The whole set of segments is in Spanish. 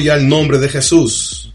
Gloria al nombre de Jesús.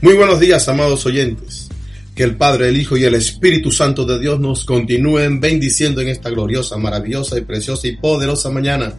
Muy buenos días, amados oyentes. Que el Padre, el Hijo y el Espíritu Santo de Dios nos continúen bendiciendo en esta gloriosa, maravillosa y preciosa y poderosa mañana.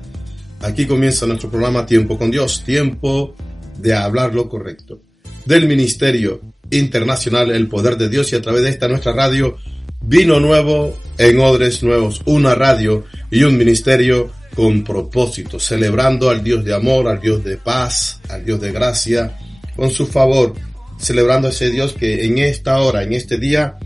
Aquí comienza nuestro programa Tiempo con Dios, tiempo de hablar lo correcto. Del Ministerio Internacional El Poder de Dios y a través de esta nuestra radio, Vino Nuevo en Odres Nuevos, una radio y un ministerio con propósito, celebrando al Dios de amor, al Dios de paz, al Dios de gracia, con su favor, celebrando a ese Dios que en esta hora, en este día,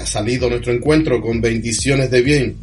ha salido a nuestro encuentro con bendiciones de bien,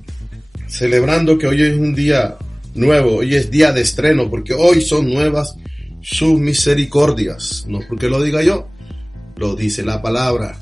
celebrando que hoy es un día nuevo, hoy es día de estreno, porque hoy son nuevas sus misericordias, no porque lo diga yo, lo dice la palabra,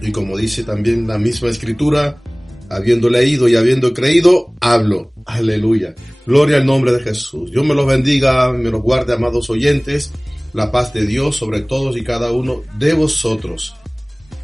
y como dice también la misma escritura, habiendo leído y habiendo creído, hablo. Aleluya. Gloria al nombre de Jesús. Dios me los bendiga, me los guarde, amados oyentes. La paz de Dios sobre todos y cada uno de vosotros.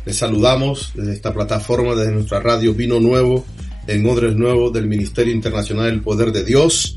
Les saludamos desde esta plataforma, desde nuestra radio Vino Nuevo, en Odres Nuevo del Ministerio Internacional del Poder de Dios.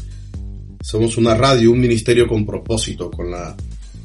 Somos una radio, un ministerio con propósito, con la,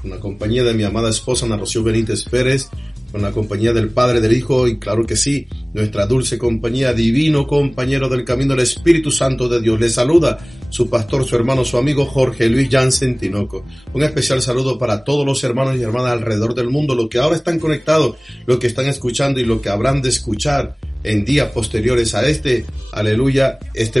con la compañía de mi amada esposa Ana Rocío Benítez Pérez, con la compañía del Padre, del Hijo y claro que sí, nuestra dulce compañía, divino compañero del camino del Espíritu Santo de Dios. Le saluda su pastor, su hermano, su amigo Jorge Luis Jansen Tinoco. Un especial saludo para todos los hermanos y hermanas alrededor del mundo, los que ahora están conectados, los que están escuchando y los que habrán de escuchar en días posteriores a este, aleluya, este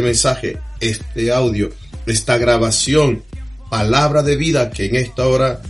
mensaje, este audio, esta grabación, palabra de vida que en esta hora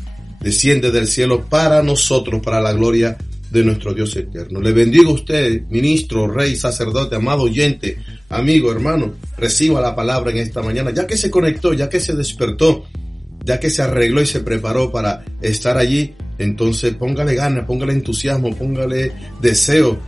desciende del cielo para nosotros, para la gloria de nuestro Dios eterno. Le bendigo a usted, ministro, rey, sacerdote, amado oyente, amigo, hermano. Reciba la palabra en esta mañana, ya que se conectó, ya que se despertó, ya que se arregló y se preparó para estar allí. Entonces póngale ganas, póngale entusiasmo, póngale deseo.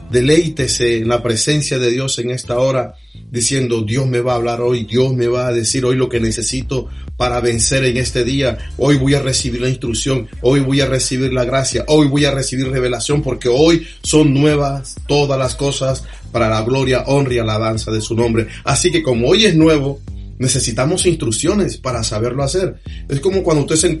Deleítese en la presencia de Dios en esta hora, diciendo, Dios me va a hablar hoy, Dios me va a decir hoy lo que necesito para vencer en este día. Hoy voy a recibir la instrucción, hoy voy a recibir la gracia, hoy voy a recibir revelación porque hoy son nuevas todas las cosas para la gloria, honra y alabanza de su nombre. Así que como hoy es nuevo, necesitamos instrucciones para saberlo hacer. Es como cuando usted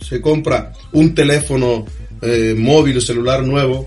se, compra un teléfono eh, móvil o celular nuevo,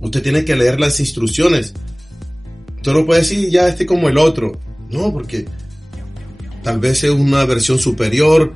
usted tiene que leer las instrucciones. Usted no puede decir ya este como el otro. No, porque tal vez es una versión superior,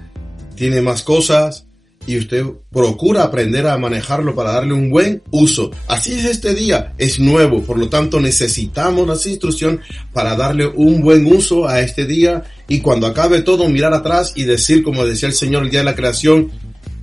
tiene más cosas y usted procura aprender a manejarlo para darle un buen uso. Así es este día, es nuevo, por lo tanto necesitamos las instrucciones para darle un buen uso a este día y cuando acabe todo mirar atrás y decir como decía el Señor el día de la creación,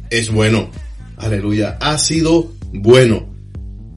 es bueno. Aleluya, ha sido bueno.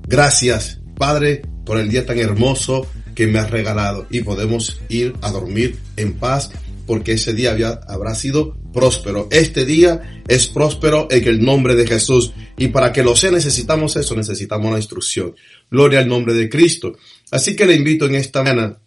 Gracias, Padre, por el día tan hermoso que me has regalado y podemos ir a dormir en paz porque ese día habrá sido próspero. Este día es próspero en el nombre de Jesús. Y para que lo sea necesitamos eso, necesitamos la instrucción. Gloria al nombre de Cristo. Así que le invito en esta mañana,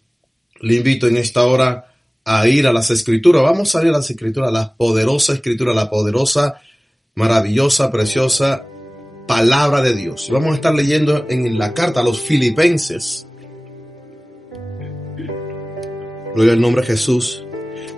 le invito en esta hora a ir a las escrituras. Vamos a ir a las escrituras, la poderosa escritura, la poderosa, maravillosa, preciosa palabra de Dios. Vamos a estar leyendo en la carta a los filipenses. Gloria al nombre de Jesús.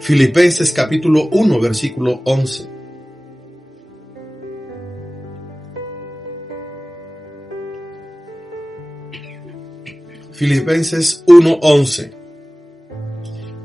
Filipenses capítulo 1, versículo 11. Filipenses 1:11.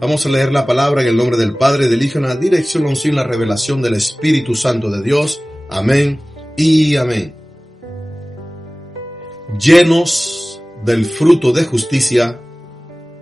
Vamos a leer la palabra en el nombre del Padre, del Hijo, en la dirección, en la revelación del Espíritu Santo de Dios. Amén y amén. Llenos del fruto de justicia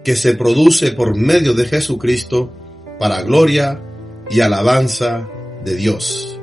que se produce por medio de Jesucristo, para gloria y alabanza de Dios.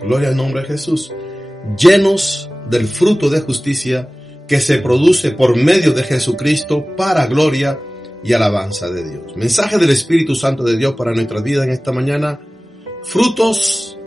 Gloria al nombre de Jesús. Llenos del fruto de justicia que se produce por medio de Jesucristo para gloria y alabanza de Dios. Mensaje del Espíritu Santo de Dios para nuestra vida en esta mañana. Frutos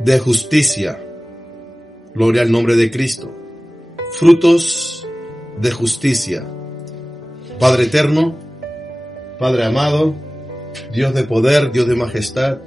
de justicia. Gloria al nombre de Cristo. Frutos de justicia. Padre eterno, Padre amado, Dios de poder, Dios de majestad,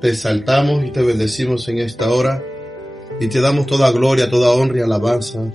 te exaltamos y te bendecimos en esta hora y te damos toda gloria, toda honra y alabanza.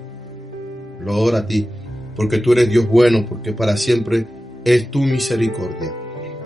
Lo a ti, porque tú eres Dios bueno, porque para siempre es tu misericordia.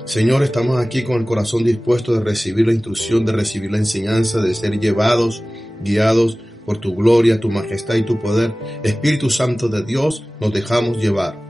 Señor, estamos aquí con el corazón dispuesto de recibir la instrucción, de recibir la enseñanza, de ser llevados, guiados por tu gloria, tu majestad y tu poder. Espíritu Santo de Dios, nos dejamos llevar.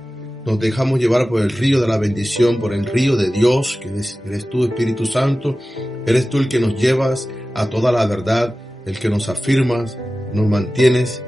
Nos dejamos llevar por el río de la bendición, por el río de Dios, que eres, tú, Espíritu Santo. Eres tú el que nos llevas a toda la verdad, el que nos afirmas, nos mantienes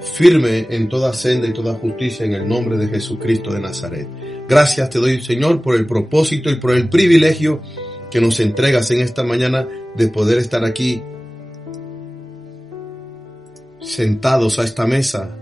firme en toda senda y toda justicia en el nombre de Jesucristo de Nazaret. Gracias te doy, Señor, por el propósito y por el privilegio que nos entregas en esta mañana de poder estar aquí sentados a esta mesa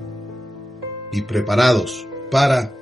y preparados para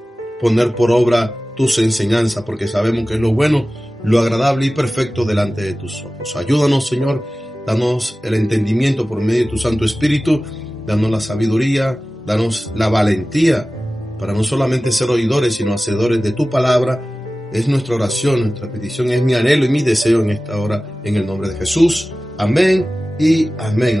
poner por obra tus enseñanzas, porque sabemos que es lo bueno, lo agradable y perfecto delante de tus ojos. Ayúdanos, Señor, danos el entendimiento por medio de tu Santo Espíritu, danos la sabiduría, danos la valentía para no solamente ser oidores, sino hacedores de tu palabra. Es nuestra oración, nuestra petición, es mi anhelo y mi deseo en esta hora, en el nombre de Jesús. Amén y amén,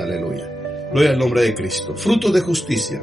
aleluya. Gloria al nombre de Cristo. Fruto de justicia.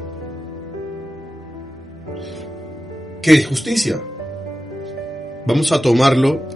¿Qué es justicia? Vamos a tomarlo,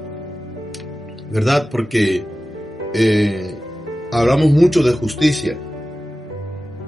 ¿verdad? Porque eh, hablamos mucho de justicia.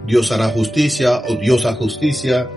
Dios hará justicia o Dios hará justicia.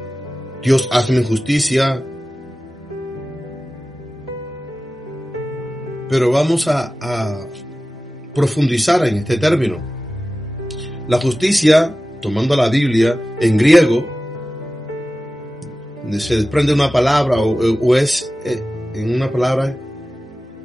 Dios hazme justicia. Pero vamos a, a profundizar en este término. La justicia, tomando la Biblia en griego, se desprende una palabra o, es eh, en una palabra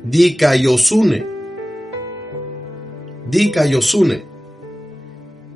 dikaiosune. Dikaiosune.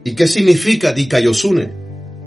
¿Y qué significa dikaiosune?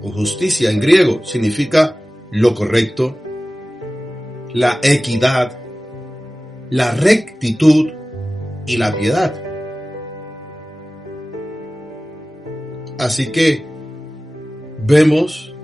O justicia en griego significa lo correcto, la equidad, la rectitud y la piedad. Así que vemos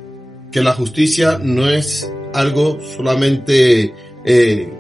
que la justicia no es algo solamente eh,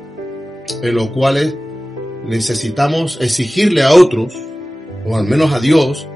en lo cual necesitamos exigirle a otros, o al menos a Dios,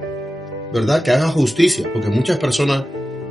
¿verdad? Que haga justicia, porque muchas personas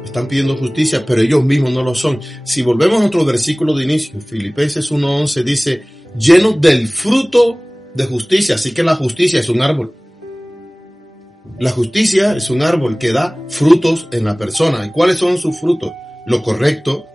están pidiendo justicia, pero ellos mismos no lo son. Si volvemos a otro versículo de inicio, Filipenses 1.11 dice, lleno del fruto de justicia, así que la justicia es un árbol. La justicia es un árbol que da frutos en la persona. ¿Y cuáles son sus frutos? Lo correcto,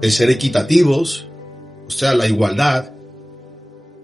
el ser equitativos, o sea, la igualdad,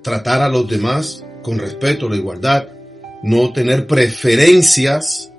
tratar a los demás con respeto, la igualdad, no tener preferencias,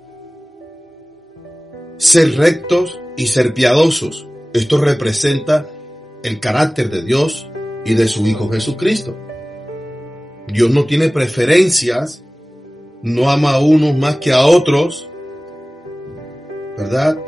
ser rectos y ser piadosos. Esto representa el carácter de Dios y de su Hijo Jesucristo. Dios no tiene preferencias no ama a unos más que a otros, ¿verdad?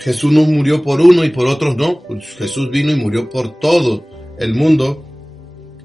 Jesús no murió por uno y por otros no. Jesús vino y murió por todo el mundo.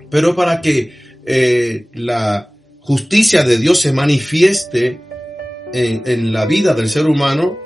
Pero para que eh, la justicia de Dios se manifieste en, en la vida del ser humano,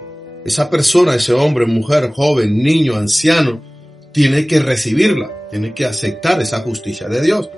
esa persona, ese hombre, mujer, joven, niño, anciano, tiene que recibirla, tiene que aceptar esa justicia de Dios.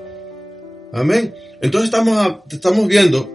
Amén. Entonces estamos, estamos viendo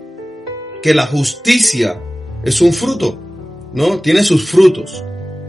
que la justicia es un fruto, ¿no? Tiene sus frutos.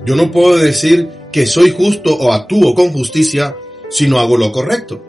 Yo no puedo decir que soy justo o actúo con justicia si no hago lo correcto.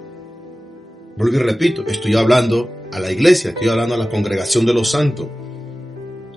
Vuelvo y repito, estoy hablando a la iglesia, estoy hablando a la congregación de los santos.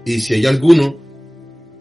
Y si hay alguno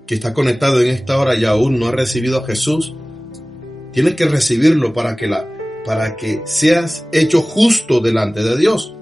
que está conectado en esta hora y aún no ha recibido a Jesús, tienes que recibirlo para que la para que seas hecho justo delante de Dios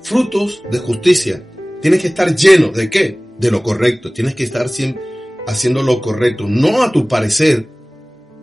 frutos de justicia. Tienes que estar lleno de qué? De lo correcto. Tienes que estar siempre haciendo lo correcto, no a tu parecer.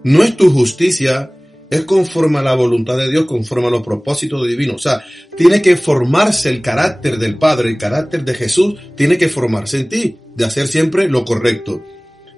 No es tu justicia, es conforme a la voluntad de Dios, conforme a los propósitos divinos. O sea, tiene que formarse el carácter del Padre, el carácter de Jesús, tiene que formarse en ti, de hacer siempre lo correcto.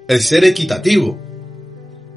El ser equitativo.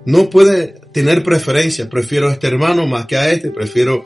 No puede tener preferencias, prefiero a este hermano más que a este, prefiero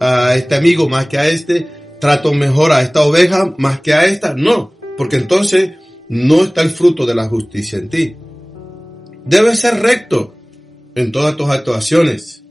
a este amigo más que a este, trato mejor a esta oveja más que a esta. No, porque entonces no está el fruto de la justicia en ti. Debe ser recto en todas tus actuaciones.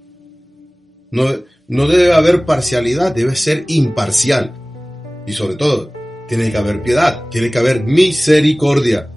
No, no debe haber parcialidad, debe ser imparcial. Y sobre todo, tiene que haber piedad, tiene que haber misericordia.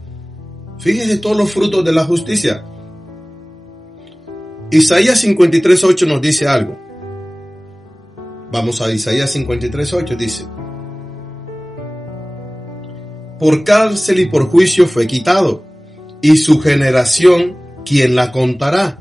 Fíjese todos los frutos de la justicia. Isaías 53.8 nos dice algo. Vamos a Isaías 53.8, dice, por cárcel y por juicio fue quitado, y su generación, ¿quién la contará?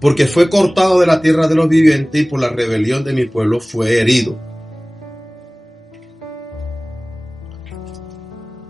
Porque fue cortado de la tierra de los vivientes y por la rebelión de mi pueblo fue herido.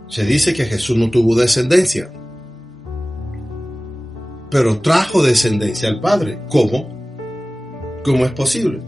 Se dice que Jesús no tuvo descendencia, pero trajo descendencia al Padre. ¿Cómo? ¿Cómo es posible?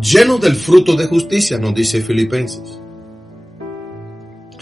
Lleno del fruto de justicia, nos dice Filipenses.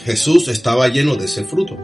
Jesús estaba lleno de ese fruto.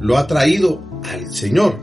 Lo ha traído al Señor.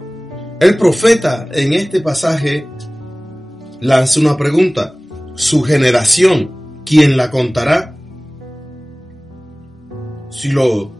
El profeta en este pasaje lanza una pregunta. ¿Su generación, quién la contará? Si lo,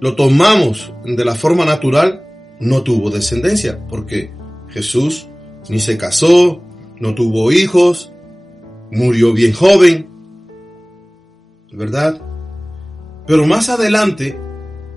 lo tomamos de la forma natural, no tuvo descendencia, porque Jesús ni se casó, no tuvo hijos, murió bien joven, ¿verdad? Pero más adelante,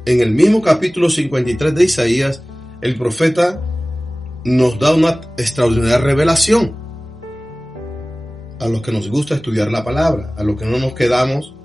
en el mismo capítulo 53 de Isaías, el profeta nos da una extraordinaria revelación a los que nos gusta estudiar la palabra, a los que no nos quedamos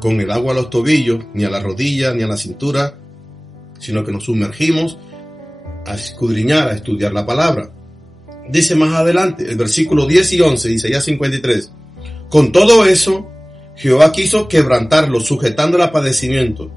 con el agua a los tobillos, ni a la rodilla, ni a la cintura, sino que nos sumergimos a escudriñar, a estudiar la palabra. Dice más adelante, el versículo 10 y 11, dice ya 53, con todo eso, Jehová quiso quebrantarlo, sujetando a padecimiento.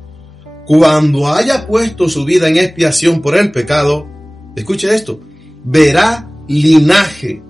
Cuando haya puesto su vida en expiación por el pecado, escuche esto, verá linaje,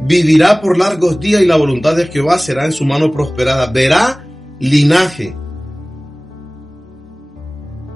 vivirá por largos días y la voluntad de Jehová será en su mano prosperada. Verá linaje.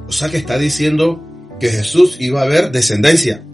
O sea que está diciendo que Jesús iba a ver descendencia.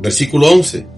Versículo 11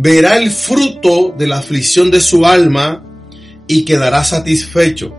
verá el fruto de la aflicción de su alma y quedará satisfecho.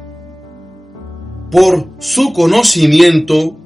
Por su conocimiento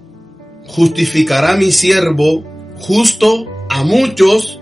justificará mi siervo justo a muchos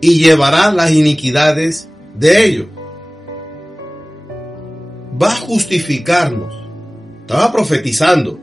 y llevará las iniquidades de ellos. Va a justificarnos. Estaba profetizando.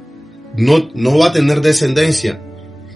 No, no va a tener descendencia.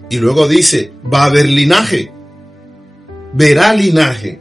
Y luego dice, va a haber linaje verá linaje.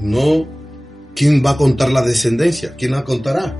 No, ¿quién va a contar la descendencia? ¿Quién la contará?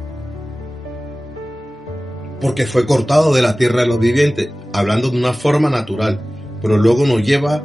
Porque fue cortado de la tierra de los vivientes, hablando de una forma natural, pero luego nos lleva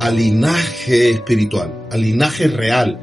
al linaje espiritual, al linaje real,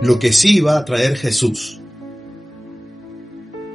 lo que sí va a traer Jesús.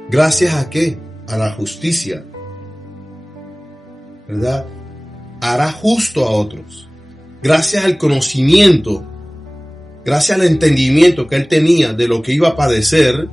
Gracias a qué? A la justicia, ¿verdad? Hará justo a otros. Gracias al conocimiento, gracias al entendimiento que él tenía de lo que iba a padecer,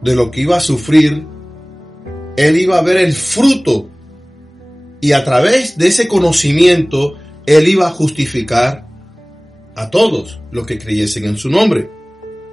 de lo que iba a sufrir, él iba a ver el fruto y a través de ese conocimiento él iba a justificar a todos los que creyesen en su nombre.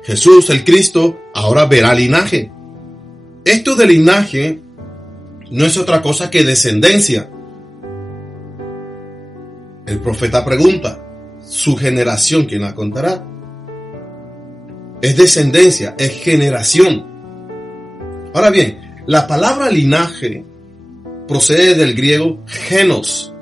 Jesús, el Cristo, ahora verá linaje. Esto de linaje no es otra cosa que descendencia. El profeta pregunta, ¿su generación quién la contará? Es descendencia, es generación. Ahora bien, la palabra linaje procede del griego genos.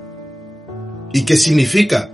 ¿Y qué significa?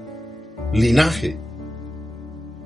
Linaje.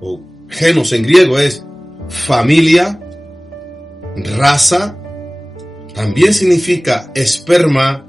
O genos en griego es familia, raza, también significa esperma,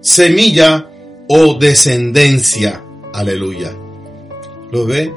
semilla o descendencia. Aleluya. ¿Lo ve?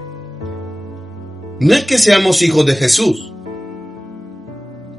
No es que seamos hijos de Jesús,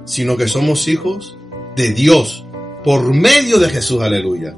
sino que somos hijos de Dios por medio de Jesús. Aleluya.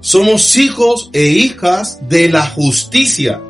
Somos hijos e hijas de la justicia,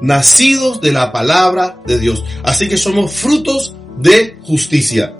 nacidos de la palabra de Dios. Así que somos frutos de justicia.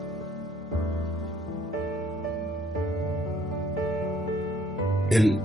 El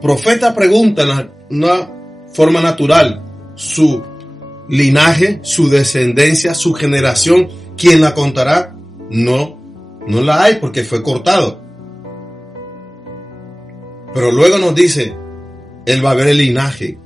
profeta pregunta en una forma natural su linaje, su descendencia, su generación, ¿quién la contará? No, no la hay porque fue cortado. Pero luego nos dice, Él va a ver el linaje.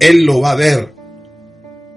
Él lo va a ver.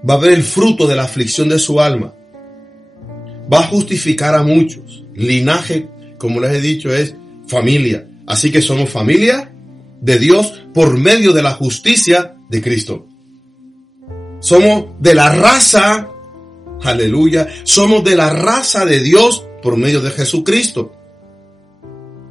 Va a ver el fruto de la aflicción de su alma. va a justificar a muchos. Linaje, como les he dicho, es familia. Así que somos familia de Dios por medio de la justicia de Cristo. Somos de la raza, aleluya, somos de la raza de Dios por medio de Jesucristo.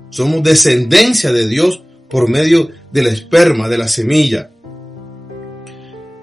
Somos descendencia de Dios por medio del esperma, de la semilla.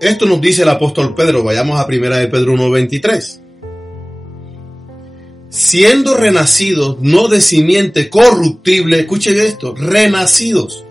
Esto nos dice el apóstol Pedro, vayamos a primera de Pedro 1.23. Siendo renacidos, no de simiente corruptible, escuchen esto, renacidos,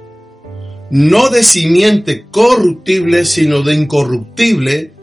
no de simiente corruptible, sino de incorruptible,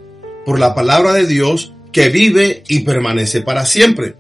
por la palabra de Dios que vive y permanece para siempre.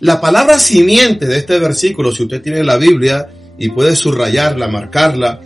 La palabra simiente de este versículo, si usted tiene la Biblia y puede subrayarla, marcarla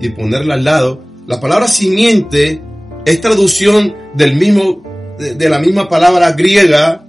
y ponerla al lado, la palabra simiente es traducción del mismo, de, la misma palabra griega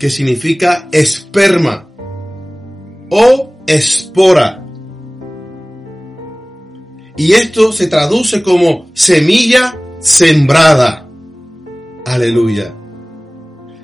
que significa esperma o espora. Y esto se traduce como semilla sembrada. Aleluya.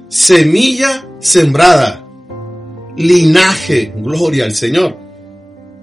Semilla sembrada linaje. Gloria al Señor.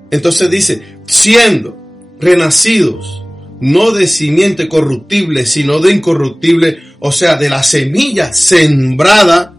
Entonces dice, siendo renacidos, no de simiente corruptible, sino de incorruptible, o sea, de la semilla sembrada,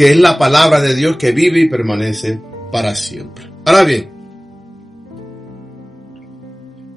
que es la palabra de Dios que vive y permanece para siempre. Ahora bien,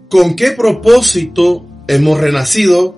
¿con qué propósito hemos renacido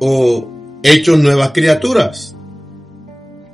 o hecho nuevas criaturas?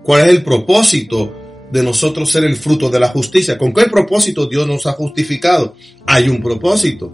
¿Cuál es el propósito de nosotros ser el fruto de la justicia. ¿Con qué propósito Dios nos ha justificado? Hay un propósito.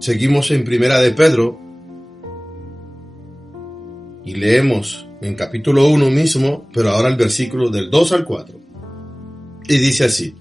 Seguimos en Primera de Pedro y leemos en capítulo 1 mismo, pero ahora el versículo del 2 al 4. Y dice así,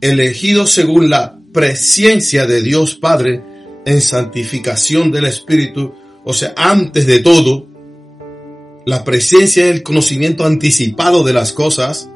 elegido según la presencia de Dios Padre en santificación del Espíritu, o sea, antes de todo, la presencia y el conocimiento anticipado de las cosas,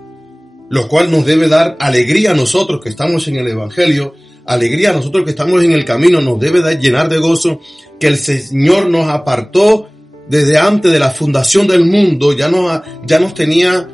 lo cual nos debe dar alegría a nosotros que estamos en el Evangelio, alegría a nosotros que estamos en el camino, nos debe llenar de gozo que el Señor nos apartó desde antes de la fundación del mundo, ya nos, ya nos tenía,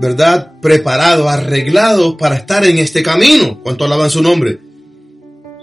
¿verdad?, preparado, arreglado para estar en este camino. ¿Cuánto alaban su nombre?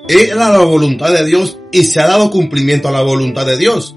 Era la voluntad de Dios y se ha dado cumplimiento a la voluntad de Dios.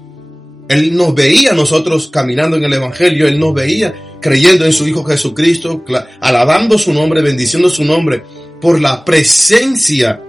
Él nos veía nosotros caminando en el Evangelio, Él nos veía creyendo en su Hijo Jesucristo, alabando su nombre, bendiciendo su nombre, por la presencia.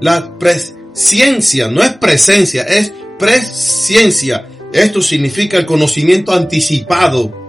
La presencia, no es presencia, es presencia. Esto significa el conocimiento anticipado.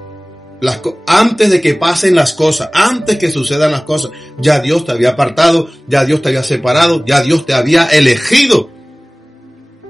antes de que pasen las cosas, antes que sucedan las cosas, ya Dios te había apartado, ya Dios te había separado, ya Dios te había elegido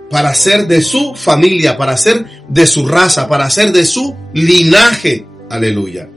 para ser de su familia, para ser de su raza, para ser de su linaje. Aleluya.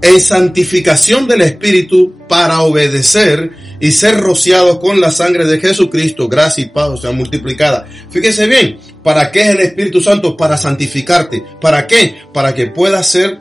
En santificación del Espíritu para obedecer y ser rociado con la sangre de Jesucristo, gracia y paz sea multiplicada. Fíjese bien, ¿para qué es el Espíritu Santo? Para santificarte. ¿Para qué? Para que puedas ser,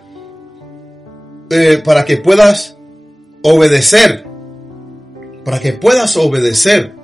eh, para que puedas obedecer. Para que puedas obedecer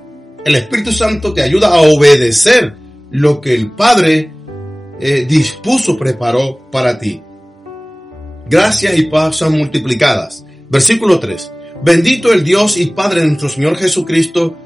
el Espíritu Santo te ayuda a obedecer lo que el Padre eh, dispuso, preparó para ti. Gracias y paz son multiplicadas. Versículo 3. Bendito el Dios y Padre de nuestro Señor Jesucristo,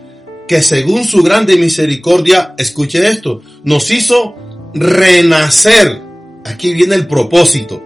que según su grande misericordia, escuche esto, nos hizo renacer. Aquí viene el propósito.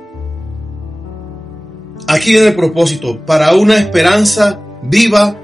Aquí viene el propósito para una esperanza viva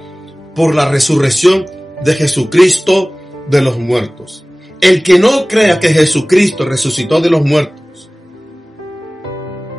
por la resurrección de Jesucristo de los muertos. El que no crea que Jesucristo resucitó de los muertos,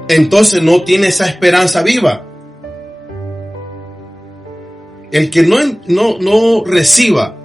entonces no tiene esa esperanza viva. El que no, no, no reciba,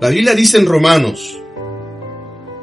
la Biblia dice en Romanos,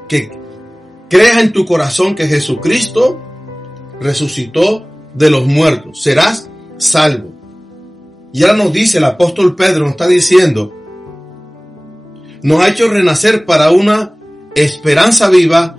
que creas en tu corazón que Jesucristo resucitó de los muertos, serás salvo. Y ahora nos dice el apóstol Pedro, nos está diciendo, nos ha hecho renacer para una esperanza viva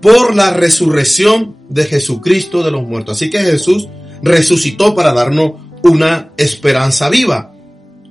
por la resurrección de Jesucristo de los muertos. Así que Jesús resucitó para darnos una esperanza viva,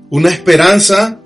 una esperanza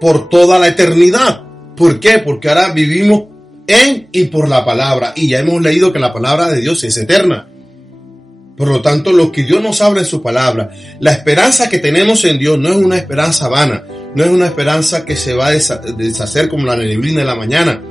por toda la eternidad. ¿Por qué? Porque ahora vivimos en y por la palabra. Y ya hemos leído que la palabra de Dios es eterna. Por lo tanto, lo que Dios nos habla en su palabra, la esperanza que tenemos en Dios no es una esperanza vana, no es una esperanza que se va a deshacer como la neblina de la mañana.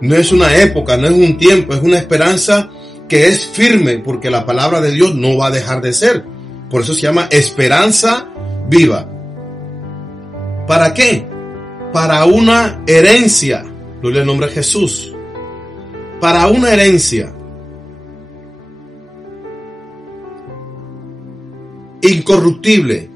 No es una época, no es un tiempo, es una esperanza que es firme porque la palabra de Dios no va a dejar de ser. Por eso se llama esperanza viva. ¿Para qué? Para una herencia. Gloria al nombre de Jesús. Para una herencia. Incorruptible,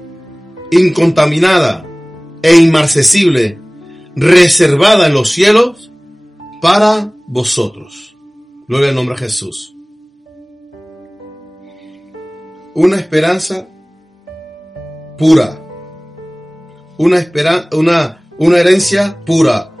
incontaminada e inmarcesible, reservada en los cielos para vosotros. Gloria al nombre de Jesús. Una esperanza pura. Una, una, una herencia pura.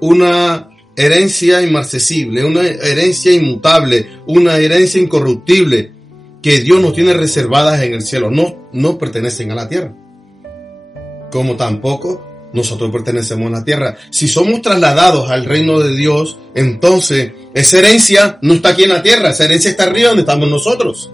Una herencia inmarcesible, una herencia inmutable, una herencia incorruptible que Dios nos tiene reservadas en el cielo. No, no pertenecen a la tierra. Como tampoco nosotros pertenecemos a la tierra. Si somos trasladados al reino de Dios, entonces esa herencia no está aquí en la tierra, esa herencia está arriba donde estamos nosotros.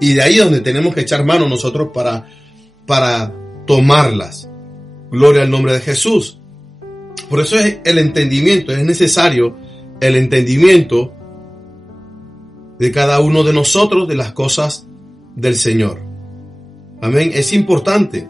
Y de ahí donde tenemos que echar mano nosotros para, para tomarlas. Gloria al nombre de Jesús. Por eso es el entendimiento, es necesario el entendimiento de cada uno de nosotros de las cosas del Señor. Amén. Es importante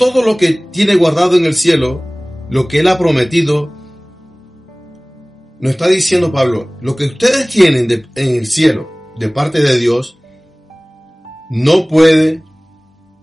todo lo que tiene guardado en el cielo, lo que Él ha prometido, nos está diciendo Pablo, lo que ustedes tienen en el cielo de parte de Dios, no puede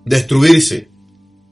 destruirse,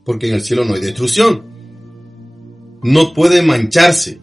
porque en el cielo no hay destrucción. No puede mancharse,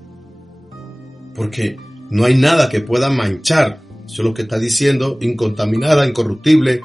porque no hay nada que pueda manchar. Eso es lo que está diciendo, incontaminada, incorruptible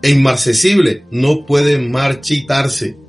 e inmarcesible. No puede marchitarse.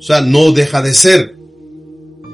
O sea, no deja de ser.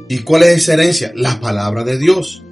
¿Y cuál es esa herencia? La palabra de Dios.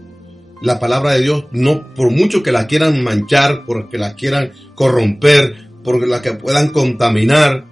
La palabra de Dios, no por mucho que la quieran manchar, porque la quieran corromper, porque la que puedan contaminar,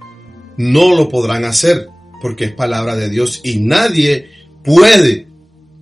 no lo podrán hacer, porque es palabra de Dios y nadie puede,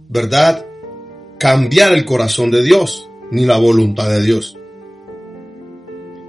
¿verdad?, cambiar el corazón de Dios, ni la voluntad de Dios.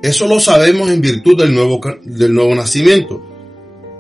Eso lo sabemos en virtud del nuevo, del nuevo nacimiento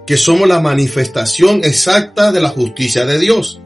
que somos la manifestación exacta de la justicia de Dios.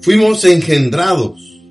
Fuimos engendrados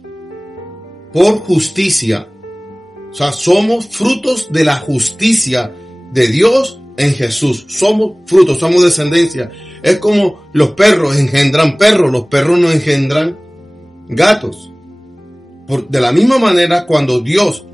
por justicia. O sea, somos frutos de la justicia de Dios en Jesús. Somos frutos, somos descendencia. Es como los perros engendran perros, los perros no engendran gatos. Por, de la misma manera, cuando Dios,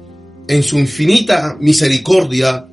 en su infinita misericordia,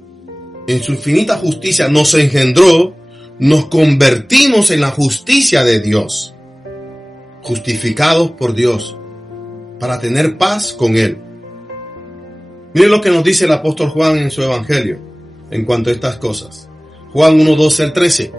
en su infinita justicia nos engendró, nos convertimos en la justicia de Dios, justificados por Dios, para tener paz con Él. Miren lo que nos dice el apóstol Juan en su Evangelio en cuanto a estas cosas. Juan 1, 12 al 13.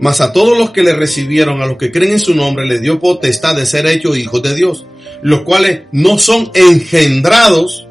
Mas a todos los que le recibieron, a los que creen en su nombre, les dio potestad de ser hechos hijos de Dios, los cuales no son engendrados.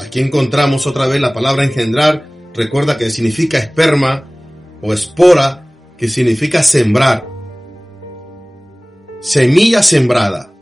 Aquí encontramos otra vez la palabra engendrar Recuerda que significa esperma o espora, que significa sembrar. Semilla sembrada.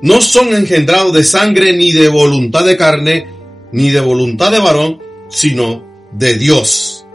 No son engendrados de sangre ni de voluntad de carne, ni de voluntad de varón, sino de Dios.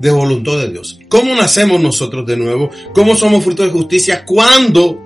De voluntad de Dios. ¿Cómo nacemos nosotros de nuevo? ¿Cómo somos fruto de justicia? Cuando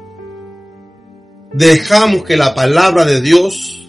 dejamos que la palabra de Dios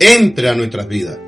entre a nuestras vidas.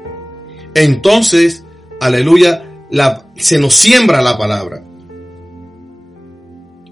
Entonces, aleluya, se nos siembra la palabra.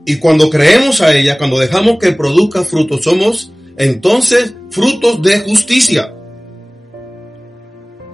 Y cuando creemos a ella, cuando dejamos que produzca frutos, somos entonces frutos de justicia.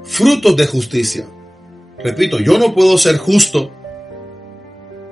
Frutos de justicia. Repito, yo no puedo ser justo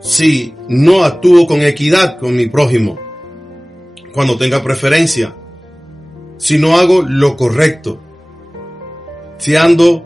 si no actúo con equidad con mi prójimo, cuando tenga preferencia, si no hago lo correcto si ando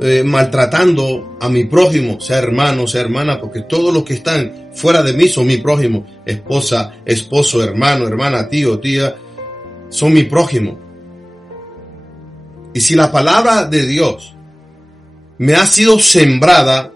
eh, maltratando a mi prójimo, sea hermano, sea hermana, porque todos los que están fuera de mí son mi prójimo, esposa, esposo, hermano, hermana, tío, tía, son mi prójimo. Y si la palabra de Dios me ha sido sembrada,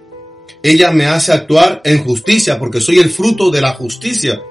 ella me hace actuar en justicia porque soy el fruto de la justicia.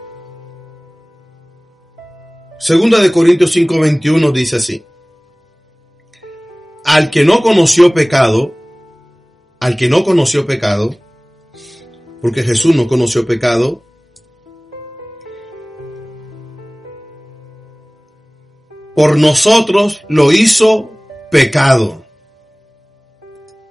Segunda de Corintios 5:21 dice así. Al que no conoció pecado, al que no conoció pecado, porque Jesús no conoció pecado, por nosotros lo hizo pecado.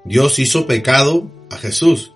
Dios hizo pecado a Jesús.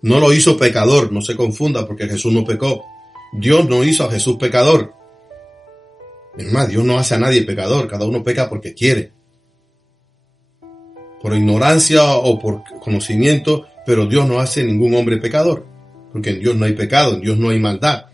No lo hizo pecador, no se confunda porque Jesús no pecó. Dios no hizo a Jesús pecador. Es Dios no hace a nadie pecador, cada uno peca porque quiere. Por ignorancia o por conocimiento, pero Dios no hace ningún hombre pecador, porque en Dios no hay pecado, en Dios no hay maldad.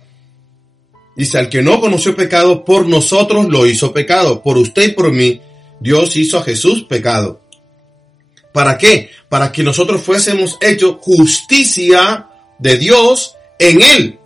Dice, al que no conoció pecado, por nosotros lo hizo pecado. Por usted y por mí, Dios hizo a Jesús pecado. ¿Para qué? Para que nosotros fuésemos hechos justicia de Dios en Él.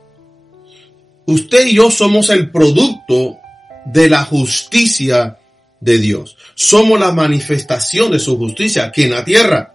Usted y yo somos el producto de la justicia de Dios. Somos la manifestación de su justicia aquí en la tierra.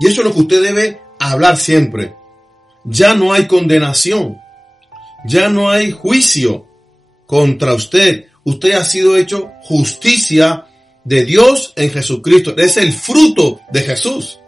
Y eso es lo que usted debe hablar siempre. Ya no hay condenación ya no hay juicio contra usted. Usted ha sido hecho justicia de Dios en Jesucristo. Es el fruto de Jesús.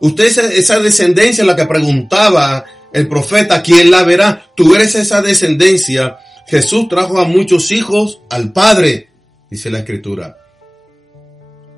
Usted es esa descendencia en la que preguntaba el profeta, ¿quién la verá? Tú eres esa descendencia. Jesús trajo a muchos hijos al Padre, dice la Escritura.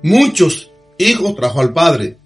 Muchos hijos trajo al Padre.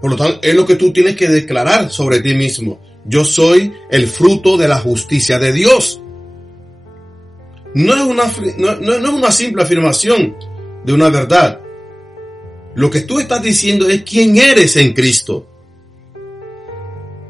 Por lo tanto, es lo que tú tienes que declarar sobre ti mismo. Yo soy el fruto de la justicia de Dios. No es una, no, es una simple afirmación de una verdad. Lo que tú estás diciendo es quién eres en Cristo.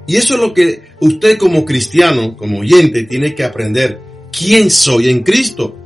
Y eso es lo que usted como cristiano, como oyente, tiene que aprender. ¿Quién soy en Cristo?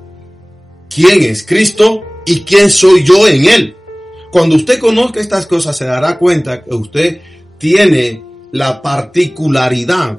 ¿Quién es Cristo y quién soy yo en Él? Cuando usted conozca estas cosas se dará cuenta que usted tiene la particularidad,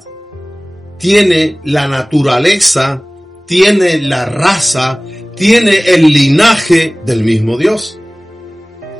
tiene la naturaleza, tiene la raza, tiene el linaje del mismo Dios.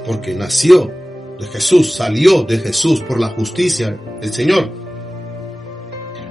Porque nació de Jesús, salió de Jesús por la justicia del Señor.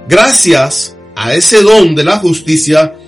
Gracias a ese don de la justicia,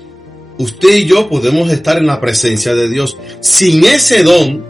usted y yo podemos estar en la presencia de Dios. Sin ese don,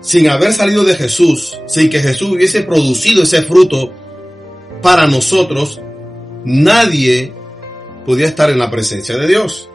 sin haber salido de Jesús, sin que Jesús hubiese producido ese fruto para nosotros, nadie podía estar en la presencia de Dios.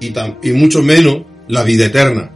Y, y mucho menos la vida eterna.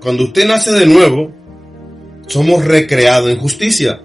Cuando usted nace de nuevo, somos recreados en justicia.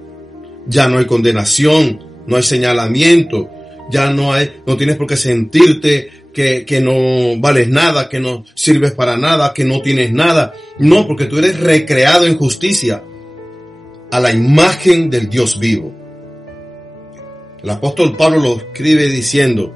Ya no hay condenación, no hay señalamiento, ya no hay, no tienes por qué sentirte que, no vales nada, que no sirves para nada, que no tienes nada. No, porque tú eres recreado en justicia a la imagen del Dios vivo. El apóstol Pablo lo escribe diciendo,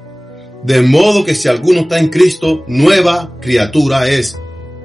de modo que si alguno está en Cristo, nueva criatura es.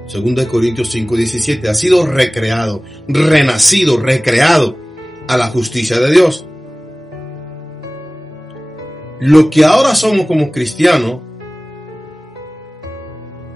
Segundo de Corintios 5, 17, ha sido recreado, renacido, recreado a la justicia de Dios. Lo que ahora somos como cristianos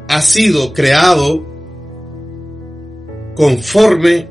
ha sido creado conforme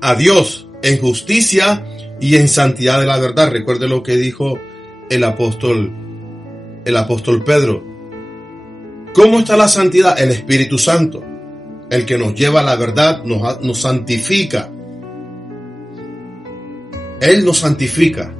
a Dios en justicia y en santidad de la verdad. Recuerde lo que dijo el apóstol, el apóstol Pedro. ¿Cómo está la santidad? El Espíritu Santo, el que nos lleva a la verdad, nos, nos santifica. Él nos santifica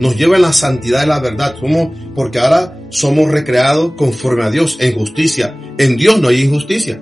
nos lleva en la santidad de la verdad. Somos, porque ahora somos recreados conforme a Dios, en justicia. En Dios no hay injusticia.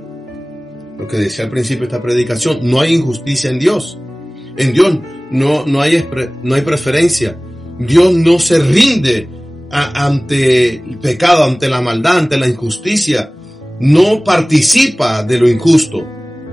Lo que decía al principio esta predicación, no hay injusticia en Dios. En Dios no, no, hay, no hay preferencia. Dios no se rinde ante el pecado, ante la maldad, ante la injusticia. No participa de lo injusto,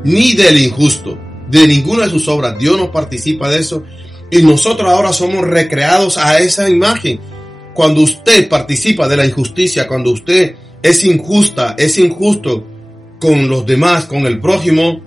ni del injusto, de ninguna de sus obras. Dios no participa de eso y nosotros ahora somos recreados a esa imagen. Cuando usted participa de la injusticia, cuando usted es injusta, es injusto con los demás, con el prójimo,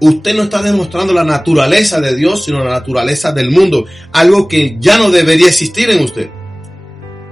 usted no está demostrando la naturaleza de Dios, sino la naturaleza del mundo. Algo que ya no debería existir en usted.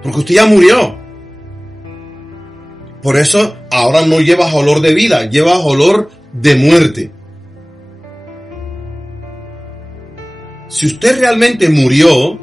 Porque usted ya murió. Por eso ahora no lleva olor de vida, lleva olor de muerte. Si usted realmente murió,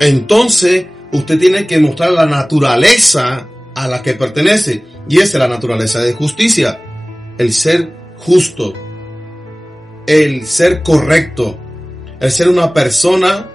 entonces usted tiene que mostrar la naturaleza a la que pertenece. Y esa es la naturaleza de justicia. El ser justo. El ser correcto. El ser una persona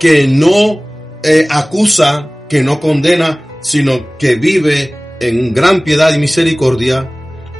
que no eh, acusa, que no condena, sino que vive en gran piedad y misericordia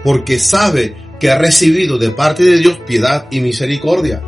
porque sabe que ha recibido de parte de Dios piedad y misericordia.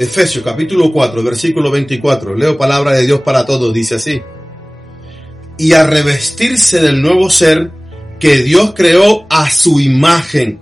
Efesios capítulo 4, versículo 24. Leo palabra de Dios para todos. Dice así. Y a revestirse del nuevo ser que Dios creó a su imagen.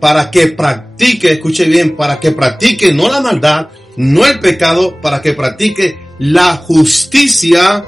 Para que practique, escuche bien, para que practique no la maldad, no el pecado, para que practique la justicia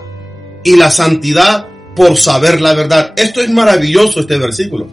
y la santidad por saber la verdad. Esto es maravilloso este versículo.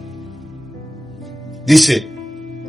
Dice,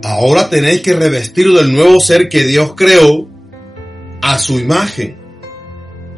Ahora tenéis que revestir del nuevo ser que Dios creó a su imagen.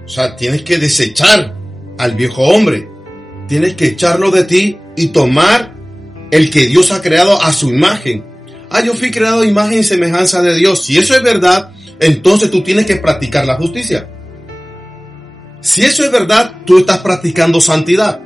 O sea, tienes que desechar al viejo hombre. Tienes que echarlo de ti y tomar el que Dios ha creado a su imagen. Ah, yo fui creado a imagen y semejanza de Dios. Si eso es verdad, entonces tú tienes que practicar la justicia. Si eso es verdad, tú estás practicando santidad.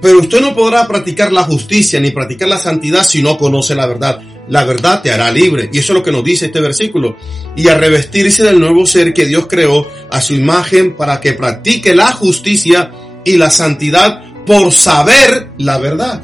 Pero usted no podrá practicar la justicia ni practicar la santidad si no conoce la verdad. La verdad te hará libre. Y eso es lo que nos dice este versículo. Y a revestirse del nuevo ser que Dios creó a su imagen para que practique la justicia y la santidad por saber la verdad.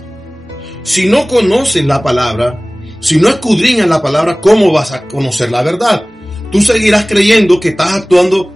Si no conoces la palabra, si no escudriñas la palabra, ¿cómo vas a conocer la verdad? Tú seguirás creyendo que estás actuando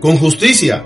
con justicia,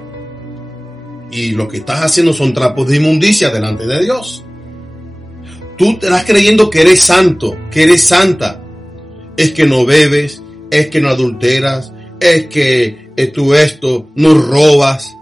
y lo que estás haciendo son trapos de inmundicia delante de Dios. Tú estás creyendo que eres santo, que eres santa. Es que no bebes, es que no adulteras, es que tú esto, no robas.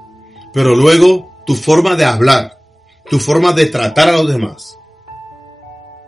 Pero luego tu forma de hablar, tu forma de tratar a los demás,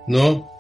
¿no?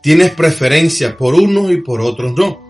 Tienes preferencia por unos y por otros no.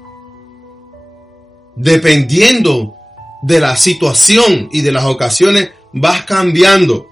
Dependiendo de la situación y de las ocasiones, vas cambiando.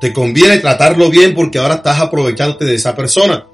Te conviene tratarlo bien porque ahora estás aprovechándote de esa persona.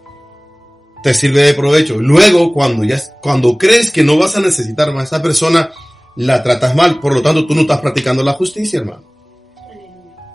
Te sirve de provecho. Luego, cuando ya, cuando crees que no vas a necesitar más a esa persona, la tratas mal. Por lo tanto, tú no estás practicando la justicia, hermano.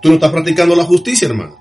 Tú no estás practicando la justicia, hermano.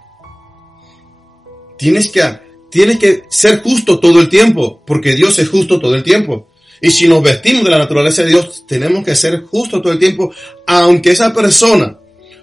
Tienes que, tienes que ser justo todo el tiempo, porque Dios es justo todo el tiempo. Y si nos vestimos de la naturaleza de Dios, tenemos que ser justos todo el tiempo, aunque esa persona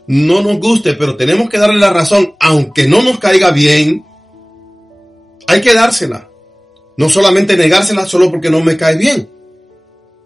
no nos guste, pero tenemos que darle la razón, aunque no nos caiga bien, hay que dársela. No solamente negársela solo porque no me cae bien,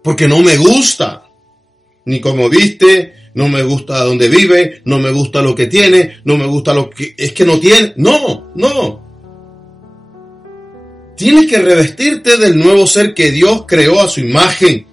porque no me gusta, ni como viste, no me gusta donde vive, no me gusta lo que tiene, no me gusta lo que es que no tiene. No, no. Tienes que revestirte del nuevo ser que Dios creó a su imagen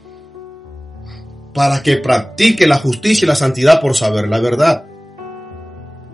para que practique la justicia y la santidad por saber la verdad.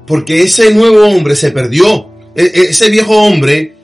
Porque ese nuevo hombre se perdió. E, e, ese viejo hombre,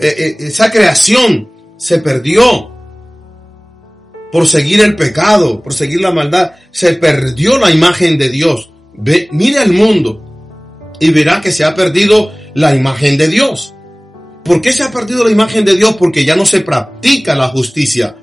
e, esa creación se perdió por seguir el pecado, por seguir la maldad. Se perdió la imagen de Dios. Ve, mire al mundo y verá que se ha perdido la imagen de Dios. ¿Por qué se ha perdido la imagen de Dios? Porque ya no se practica la justicia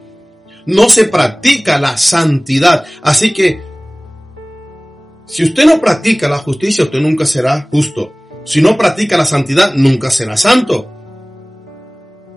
no se practica la santidad. Así que, si usted no practica la justicia, usted nunca será justo. Si no practica la santidad, nunca será santo.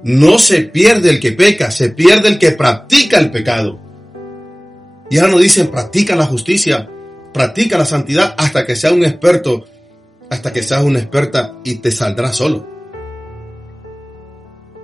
No se pierde el que peca, se pierde el que practica el pecado. Y ahora nos dicen, practica la justicia, practica la santidad hasta que seas un experto, hasta que seas una experta y te saldrá solo.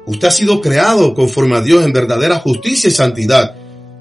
Usted ha sido creado conforme a Dios en verdadera justicia y santidad.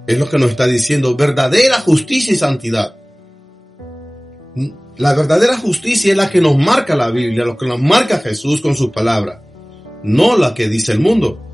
Es lo que nos está diciendo, verdadera justicia y santidad. La verdadera justicia es la que nos marca la Biblia, lo que nos marca Jesús con sus palabras, no la que dice el mundo.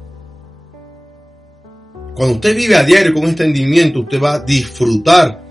Cuando usted vive a diario con entendimiento, usted va a disfrutar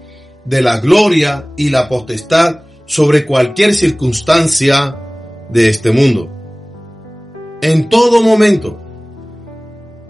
de la gloria y la potestad sobre cualquier circunstancia de este mundo. En todo momento.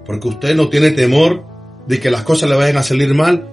Porque usted no tiene temor de que las cosas le vayan a salir mal.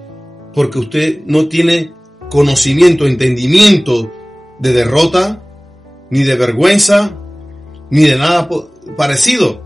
Porque usted no tiene conocimiento, entendimiento de derrota, ni de vergüenza, ni de nada parecido.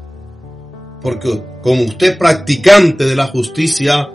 Porque como usted practicante de la justicia,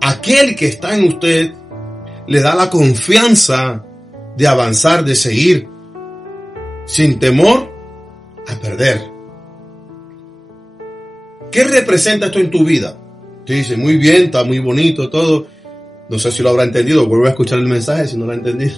aquel que está en usted le da la confianza de avanzar, de seguir, sin temor a perder. ¿Qué representa esto en tu vida? Te dice, muy bien, está muy bonito todo. No sé si lo habrá entendido, vuelvo a escuchar el mensaje si no lo ha entendido.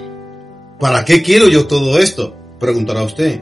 ¿Para qué quiero yo todo esto? Preguntará usted.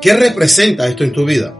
¿Qué representa esto en tu vida?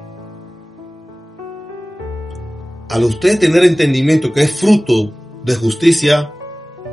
Al usted tener entendimiento que es fruto de justicia,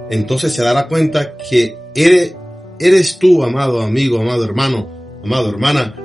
entonces se dará cuenta que eres, eres tú, amado amigo, amado hermano, amado hermana,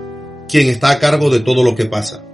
quien está a cargo de todo lo que pasa.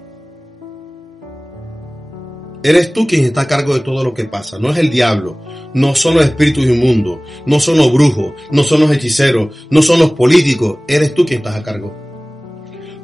Eres tú quien está a cargo de todo lo que pasa, no es el diablo, no son los espíritus inmundos, no son los brujos, no son los hechiceros, no son los políticos, eres tú quien estás a cargo.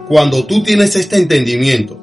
Cuando tú tienes este entendimiento,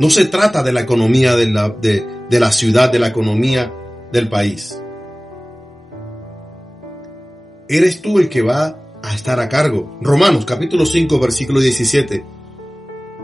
no se trata de la economía de la, de, de la ciudad, de la economía del país. Eres tú el que va a estar a cargo. Romanos capítulo 5 versículo 17.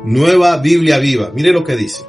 Nueva Biblia viva. Mire lo que dice.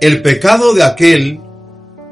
El pecado de aquel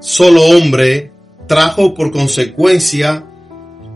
solo hombre trajo por consecuencia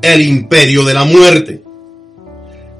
el imperio de la muerte.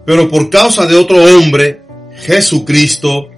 Pero por causa de otro hombre, Jesucristo,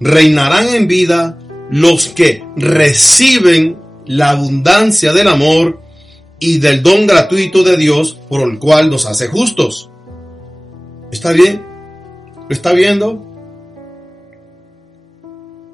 reinarán en vida los que reciben la abundancia del amor y del don gratuito de Dios por el cual nos hace justos. ¿Está bien? ¿Lo está viendo?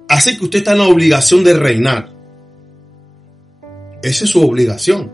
Así que usted está en la obligación de reinar. Esa es su obligación.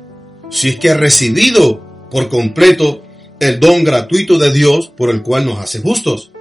Si es que ha recibido por completo el don gratuito de Dios por el cual nos hace justos.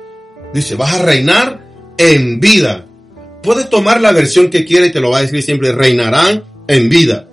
Dice, vas a reinar en vida. Puedes tomar la versión que quiera y te lo va a decir siempre, reinarán en vida.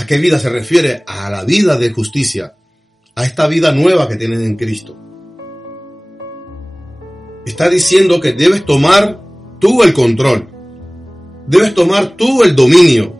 ¿A qué vida se refiere? A la vida de justicia, a esta vida nueva que tienes en Cristo. Está diciendo que debes tomar tú el control, debes tomar tú el dominio,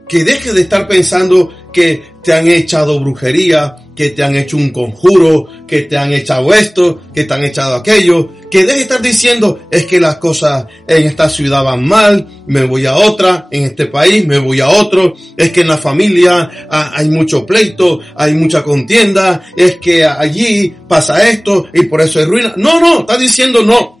que dejes de estar pensando que te han echado brujería, que te han hecho un conjuro, que te han echado esto, que te han echado aquello, que dejes de estar diciendo es que las cosas en esta ciudad van mal, me voy a otra, en este país me voy a otro, es que en la familia ah, hay mucho pleito, hay mucha contienda, es que allí pasa esto y por eso hay ruina. No, no, está diciendo no.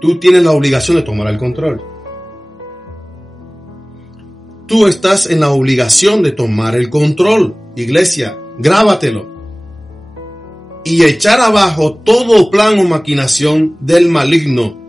Tú tienes la obligación de tomar el control. Tú estás en la obligación de tomar el control. Iglesia, grábatelo. Y echar abajo todo plan o maquinación del maligno.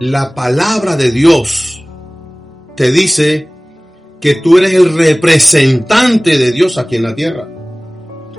La palabra de Dios te dice que tú eres el representante de Dios aquí en la tierra.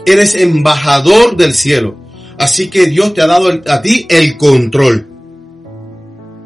Eres embajador del cielo. Así que Dios te ha dado a ti el control.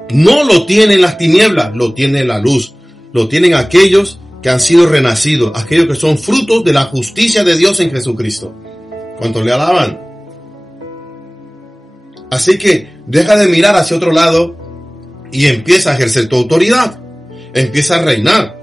No lo tienen las tinieblas, lo tiene la luz. Lo tienen aquellos que han sido renacidos, aquellos que son frutos de la justicia de Dios en Jesucristo. ¿Cuántos le alaban? Así que deja de mirar hacia otro lado y empieza a ejercer tu autoridad. Empieza a reinar.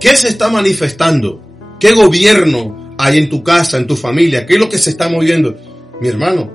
¿Qué se está manifestando? ¿Qué gobierno hay en tu casa, en tu familia? ¿Qué es lo que se está moviendo? Mi hermano,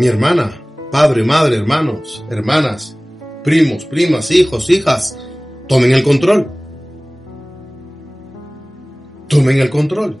mi hermana, padre, madre, hermanos, hermanas, primos, primas, hijos, hijas, tomen el control. Tomen el control.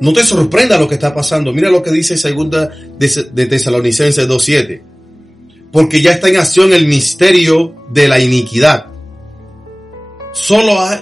No te sorprenda lo que está pasando. Mira lo que dice segunda de Tesalonicenses 2.7. Porque ya está en acción el misterio de la iniquidad. Solo hay,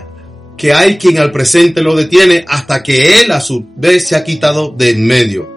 que hay quien al presente lo detiene hasta que él a su vez se ha quitado de en medio.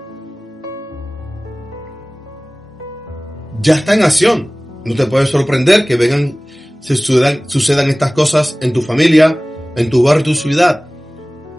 Ya está en acción. No te puede sorprender que vengan, sucedan, estas cosas en tu familia, en tu barrio, tu ciudad.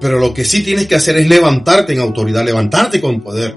Pero lo que sí tienes que hacer es levantarte en autoridad, levantarte con poder.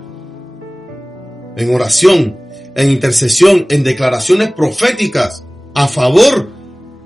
En oración, en intercesión, en declaraciones proféticas a favor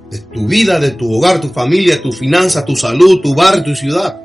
de tu vida, de tu hogar, tu familia, tu finanza, tu salud, tu barrio, tu ciudad.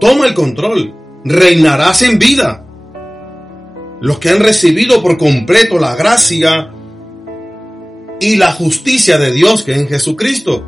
Toma el control. Reinarás en vida los que han recibido por completo la gracia y la justicia de Dios que es en Jesucristo.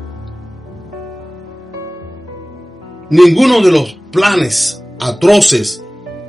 Ninguno de los planes atroces,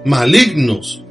malignos,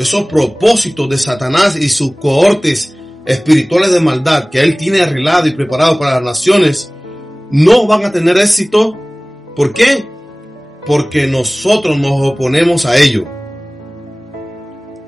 esos propósitos de Satanás y sus cohortes espirituales de maldad que él tiene arreglado y preparado para las naciones, no van a tener éxito. ¿Por qué? Porque nosotros nos oponemos a ello.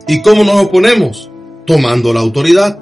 ¿Y cómo nos oponemos? Tomando la autoridad.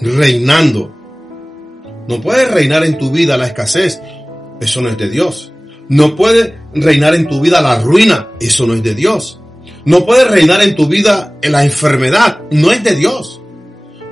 Reinando. No puede reinar en tu vida la escasez. Eso no es de Dios. No puede reinar en tu vida la ruina. Eso no es de Dios. No puede reinar en tu vida la enfermedad. No es de Dios.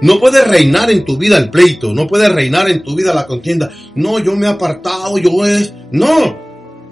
No puede reinar en tu vida el pleito. No puede reinar en tu vida la contienda. No, yo me he apartado. Yo es. No.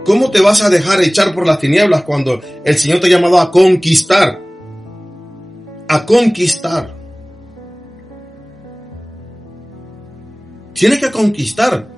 ¿Cómo te vas a dejar echar por las tinieblas cuando el Señor te ha llamado a conquistar? A conquistar. Tienes que conquistar.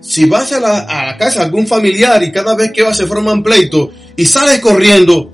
Si vas a la, casa de algún familiar y cada vez que vas se forman pleito y sales corriendo,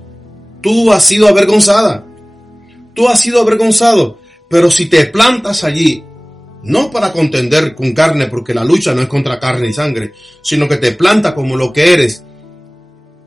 tú has sido avergonzada. Tú has sido avergonzado. Pero si te plantas allí, no para contender con carne, porque la lucha no es contra carne y sangre, sino que te planta como lo que eres.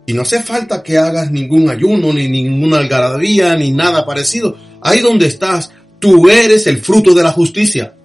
Y no hace falta que hagas ningún ayuno, ni ninguna algarabía, ni nada parecido. Ahí donde estás, tú eres el fruto de la justicia.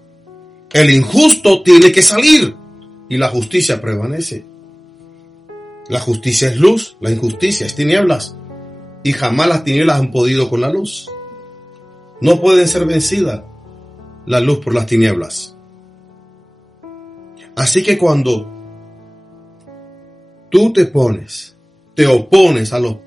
El injusto tiene que salir y la justicia prevalece. La justicia es luz, la injusticia es tinieblas. Y jamás las tinieblas han podido con la luz. No pueden ser vencidas la luz por las tinieblas. Así que cuando tú te pones, te opones a los,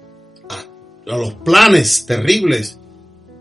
a, los planes terribles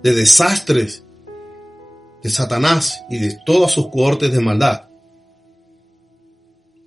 de desastres de Satanás y de todas sus cohortes de maldad,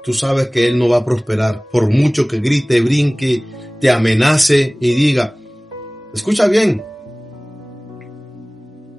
tú sabes que él no va a prosperar por mucho que grite, brinque, te amenace y diga, escucha bien,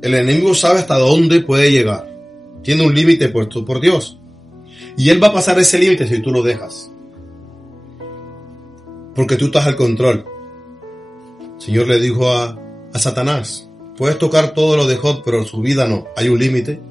el enemigo sabe hasta dónde puede llegar. Tiene un límite puesto por Dios. Y él va a pasar ese límite si tú lo dejas. Porque tú estás al control. El Señor le dijo a, a Satanás, puedes tocar todo lo de Job, pero su vida no. Hay un límite.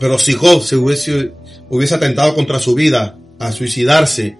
Pero si Job se hubiese, hubiese atentado contra su vida, a suicidarse,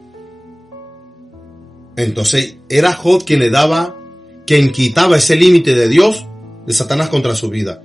entonces era Job quien le daba quien quitaba ese límite de Dios, de Satanás contra su vida.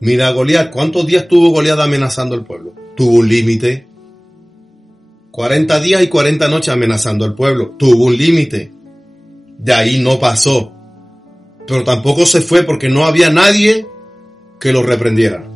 Mira Goliat, ¿cuántos días tuvo Goliat amenazando al pueblo? Tuvo un límite. 40 días y 40 noches amenazando al pueblo. Tuvo un límite. De ahí no pasó. Pero tampoco se fue porque no había nadie que lo reprendiera.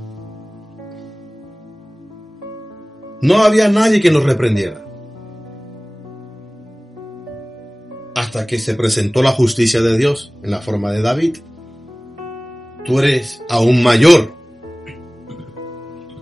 No había nadie que lo reprendiera. Hasta que se presentó la justicia de Dios en la forma de David. Tú eres aún mayor.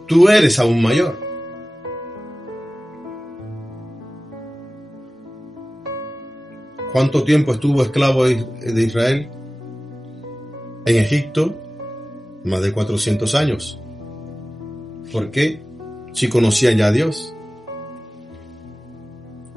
Tú eres aún mayor. ¿Cuánto tiempo estuvo esclavo de Israel? En Egipto, más de 400 años. ¿Por qué? Si conocían ya a Dios.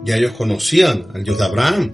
Ya ellos conocían al Dios de Abraham,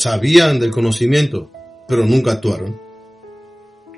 sabían del conocimiento, pero nunca actuaron.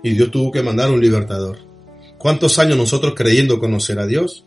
Y Dios tuvo que mandar un libertador. ¿Cuántos años nosotros creyendo conocer a Dios?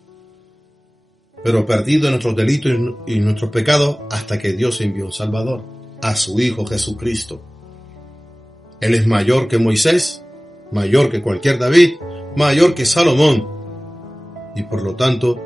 Pero perdido en nuestros delitos y nuestros pecados hasta que Dios envió un Salvador, a su Hijo Jesucristo. Él es mayor que Moisés, mayor que cualquier David, mayor que Salomón. Y por lo tanto,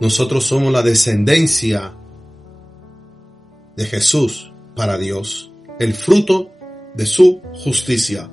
nosotros somos la descendencia de Jesús, para Dios, el fruto de su justicia.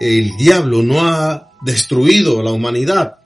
El diablo no ha destruido a la humanidad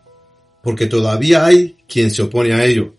porque todavía hay quien se opone a ello,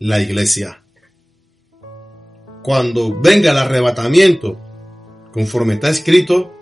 la iglesia. Cuando venga el arrebatamiento, conforme está escrito,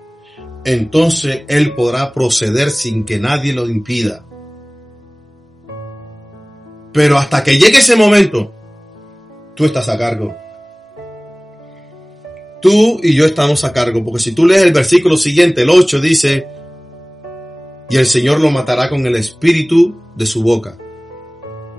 entonces él podrá proceder sin que nadie lo impida. Pero hasta que llegue ese momento, tú estás a cargo. Tú y yo estamos a cargo, porque si tú lees el versículo siguiente, el 8, dice, y el Señor lo matará con el espíritu de su boca.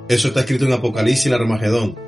Eso está escrito en Apocalipsis y en Armagedón.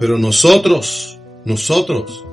Pero nosotros, nosotros,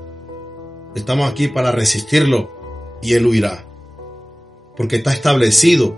estamos aquí para resistirlo y él huirá. Porque está establecido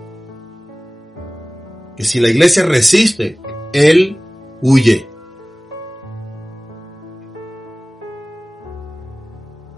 que si la iglesia resiste, él huye.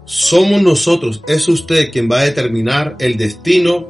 Somos nosotros, es usted quien va a determinar el destino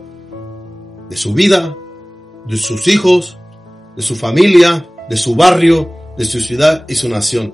de su vida, de sus hijos, de su familia, de su barrio, de su ciudad y su nación.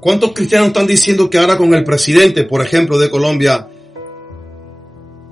¿Cuántos cristianos están diciendo que ahora con el presidente, por ejemplo, de Colombia,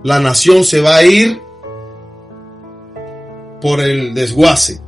la nación se va a ir por el desguace?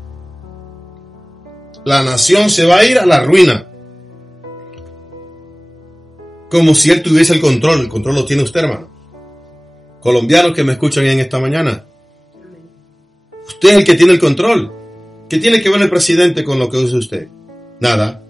La nación se va a ir a la ruina. Como si él tuviese el control. El control lo tiene usted, hermano. Colombianos que me escuchan en esta mañana. Usted es el que tiene el control. ¿Qué tiene que ver el presidente con lo que usa usted? Nada.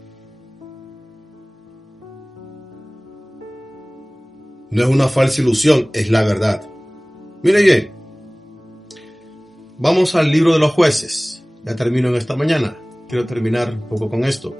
No es una falsa ilusión, es la verdad. Mire bien, vamos al libro de los jueces. Ya termino en esta mañana. Quiero terminar un poco con esto.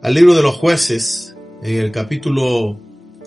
Al libro de los jueces, en el capítulo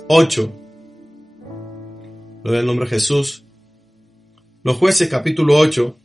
8, lo del nombre Jesús. Los jueces, capítulo 8.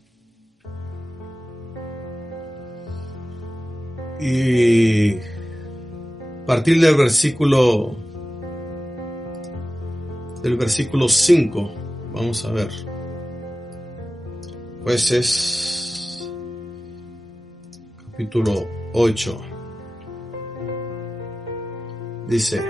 Y a partir del versículo del versículo 5. Vamos a ver. Jueces capítulo 8. Dice,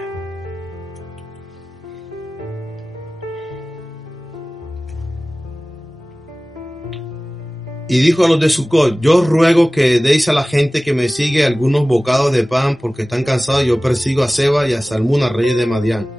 Y dijo a los de Sucot, yo ruego que deis a la gente que me sigue algunos bocados de pan porque están cansados, yo persigo a Seba y a Salmuna, reyes de Madián.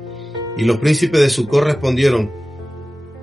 Y los príncipes de Sucor respondieron,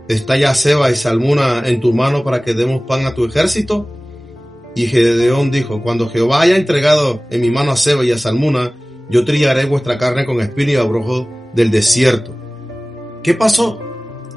¿está ya Seba y Salmuna en tu mano para que demos pan a tu ejército? Y Gedeón dijo, cuando Jehová haya entregado en mi mano a Seba y a Salmuna, yo trillaré vuestra carne con espino y abrojo del desierto. ¿Qué pasó?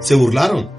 Se burlaron.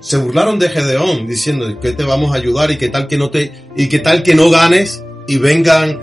Se burlaron de Gedeón diciendo que te vamos a ayudar y que tal que no te y que tal que no ganes y vengan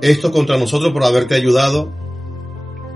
esto contra nosotros por haberte ayudado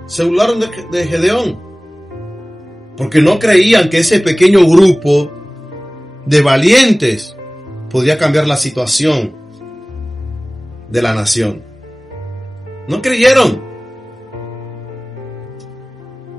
se burlaron de, Gedeón. Porque no creían que ese pequeño grupo de valientes podía cambiar la situación de la nación. No creyeron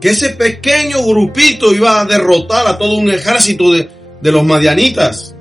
que ese pequeño grupito iba a derrotar a todo un ejército de, de los madianitas.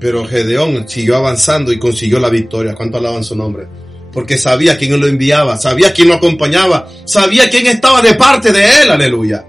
Pero Gedeón siguió avanzando y consiguió la victoria. ¿Cuánto alaban su nombre? porque sabía quién lo enviaba, sabía quién lo acompañaba, sabía quién estaba de parte de él, aleluya.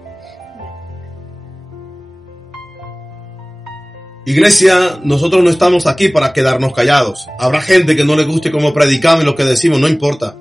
Iglesia, nosotros no estamos aquí para quedarnos callados. Habrá gente que no le guste cómo predicamos y lo que decimos, no importa.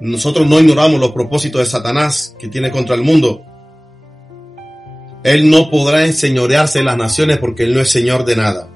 Nosotros no ignoramos los propósitos de Satanás que tiene contra el mundo. Él no podrá enseñorearse en las naciones porque Él no es Señor de nada.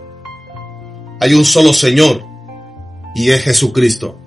Hay un solo Señor y es Jesucristo.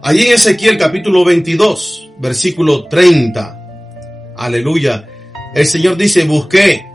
Allí en Ezequiel capítulo 22, versículo 30. Aleluya. El Señor dice, busqué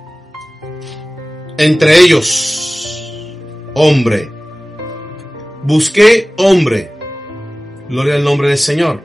entre ellos hombre. Busqué hombre. Gloria al nombre del Señor.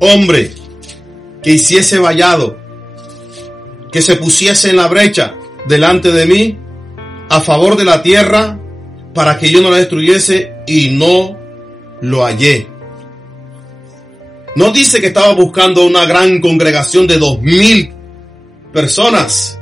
Hombre que hiciese vallado, que se pusiese en la brecha delante de mí a favor de la tierra para que yo no la destruyese y no lo hallé. No dice que estaba buscando una gran congregación de dos mil personas,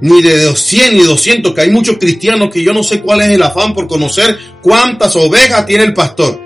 ni de 200 ni 200, que hay muchos cristianos que yo no sé cuál es el afán por conocer cuántas ovejas tiene el pastor.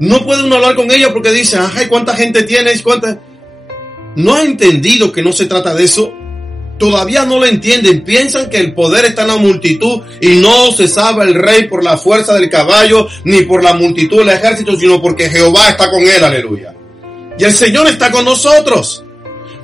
No puede uno hablar con ellos porque dice, ay, ¿cuánta gente tienes? ¿Cuánta? ¿No ha entendido que no se trata de eso? todavía no lo entienden. Piensan que el poder está en la multitud y no se sabe el rey por la fuerza del caballo ni por la multitud del ejército, sino porque Jehová está con él, aleluya. Y el Señor está con nosotros.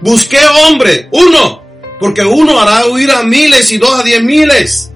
Busqué hombre, uno, porque uno hará huir a miles y dos a diez miles.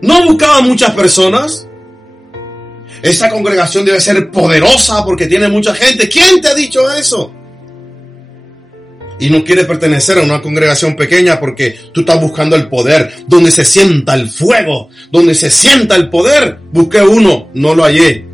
No buscaba muchas personas. Esta congregación debe ser poderosa porque tiene mucha gente. ¿Quién te ha dicho eso? y no quieres pertenecer a una congregación pequeña porque tú estás buscando el poder, donde se sienta el fuego, donde se sienta el poder. Busqué uno, no lo hallé.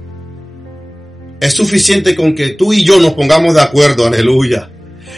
Es suficiente con que tú y yo nos pongamos de acuerdo, aleluya.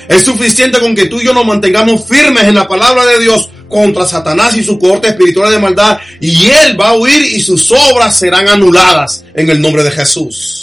Es suficiente con que tú y yo nos mantengamos firmes en la palabra de Dios contra Satanás y su corte espiritual de maldad y él va a huir y sus obras serán anuladas en el nombre de Jesús.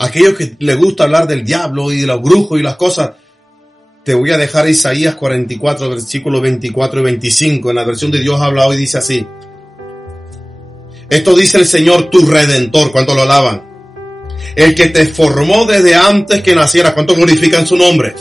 aquellos que les gusta hablar del diablo y de los brujos y las cosas, te voy a dejar Isaías 44, versículos 24 y 25. En la versión de Dios habla hoy, dice así. Esto dice el Señor tu redentor, cuando lo alaban. El que te formó desde antes que naciera, cuánto glorifican su nombre.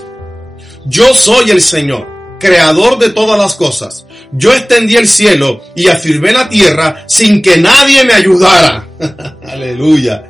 Yo soy el Señor, creador de todas las cosas. Yo extendí el cielo y afirmé la tierra sin que nadie me ayudara. Aleluya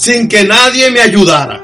sin que nadie me ayudara.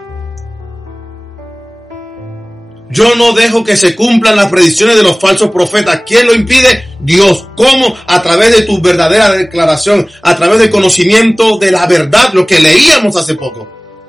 Yo no dejo que se cumplan las predicciones de los falsos profetas. ¿Quién lo impide? Dios. ¿Cómo? A través de tu verdadera declaración, a través del conocimiento de la verdad, lo que leíamos hace poco.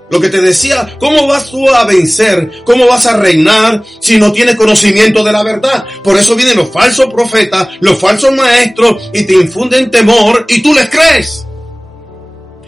Lo que te decía, ¿cómo vas tú a vencer? ¿Cómo vas a reinar si no tienes conocimiento de la verdad? Por eso vienen los falsos profetas, los falsos maestros y te infunden temor y tú les crees.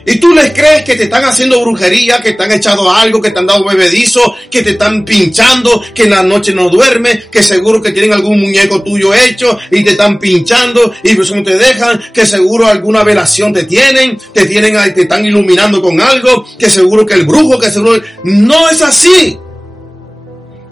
Y tú les crees que te están haciendo brujería, que te han echado algo, que te han dado bebedizo, que te están pinchando, que en la noche no duermes, que seguro que tienen algún muñeco tuyo hecho y te están pinchando y pues no te dejan, que seguro alguna velación te tienen, te tienen, te están iluminando con algo, que seguro que el brujo, que seguro... No es así.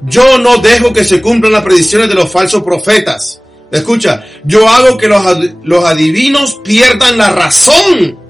Yo no dejo que se cumplan las predicciones de los falsos profetas. Escucha, yo hago que los, los adivinos pierdan la razón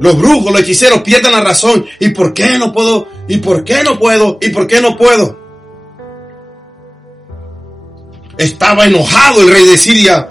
los brujos, los hechiceros pierden la razón. ¿Y por qué no puedo? ¿Y por qué no puedo? ¿Y por qué no puedo? Estaba enojado el rey de Siria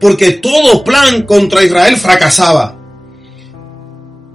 porque todo plan contra Israel fracasaba.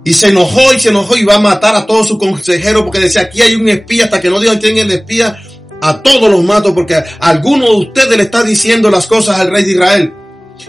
Y se enojó y se enojó y va a matar a todos sus consejeros porque decía, aquí hay un espía, hasta que no digan quién es el espía, a todos los mato porque alguno de ustedes le está diciendo las cosas al rey de Israel.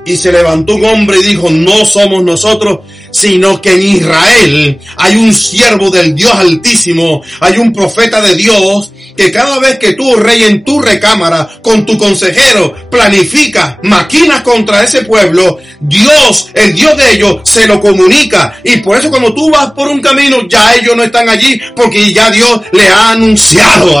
Y se levantó un hombre y dijo, no somos nosotros, sino que en Israel hay un siervo del Dios altísimo, hay un profeta de Dios, que cada vez que tú, rey, en tu recámara, con tu consejero, planifica, maquinas contra ese pueblo, Dios, el Dios de ellos, se lo comunica. Y por eso cuando tú vas por un camino, ya ellos no están allí, porque ya Dios le ha anunciado,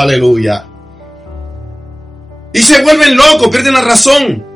aleluya. Y se vuelven locos, pierden la razón.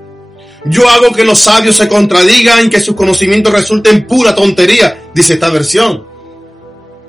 Yo hago que los sabios se contradigan que sus conocimientos resulten pura tontería, dice esta versión.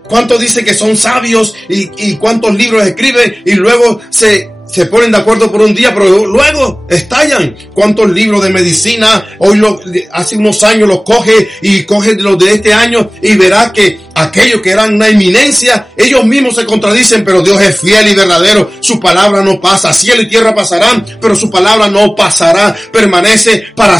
¿Cuántos dice que son sabios y, y cuántos libros escriben y luego se se ponen de acuerdo por un día, pero luego estallan. ¿Cuántos libros de medicina? Hoy lo, hace unos años los coge y coge los de este año y verá que aquellos que eran una eminencia, ellos mismos se contradicen, pero Dios es fiel y verdadero. Su palabra no pasa. Cielo y tierra pasarán, pero su palabra no pasará. Permanece para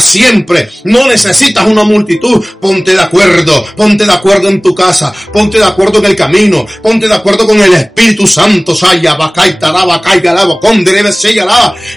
siempre. No necesitas una multitud. Ponte de acuerdo. Ponte de acuerdo en tu casa. Ponte de acuerdo en el camino. Ponte de acuerdo con el Espíritu Santo. Saya, taraba,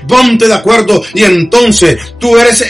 Ponte de acuerdo y entonces tú eres,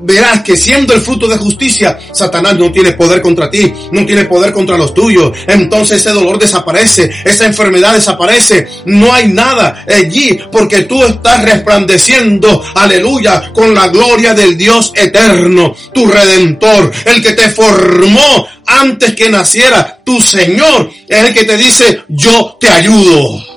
verás que siendo el fruto de justicia, Satanás no tiene poder contra ti, no tiene poder contra los tuyos. Entonces ese dolor desaparece, esa enfermedad desaparece, no hay nada allí porque tú estás resplandeciendo, aleluya, con la gloria del Dios eterno, tu redentor, el que te formó antes que naciera, tu Señor, es el que te dice, yo te ayudo.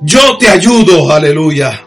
Yo te ayudo, aleluya.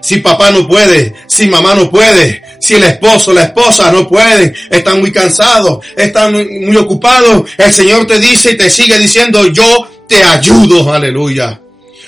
Si papá no puede, si mamá no puede, si el esposo, la esposa no puede, están muy cansados, están muy, ocupados, el Señor te dice y te sigue diciendo, yo te ayudo, aleluya.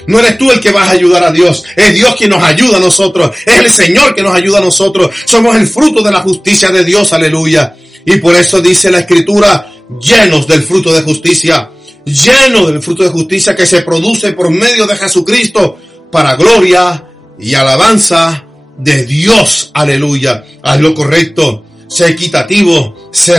No eres tú el que vas a ayudar a Dios, es Dios quien nos ayuda a nosotros, es el Señor que nos ayuda a nosotros, somos el fruto de la justicia de Dios, aleluya. Y por eso dice la Escritura, llenos del fruto de justicia lleno del fruto de justicia que se produce por medio de Jesucristo para gloria y alabanza de Dios. Aleluya. Haz lo correcto. Sé equitativo. Sé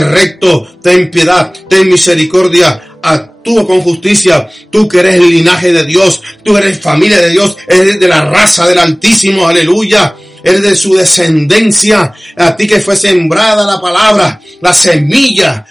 recto. Ten piedad. Ten misericordia. Actúa con justicia. Tú que eres el linaje de Dios. Tú eres familia de Dios. Eres de la raza del Altísimo. Aleluya eres de su descendencia, a ti que fue sembrada la palabra, la semilla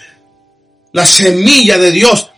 la semilla de Dios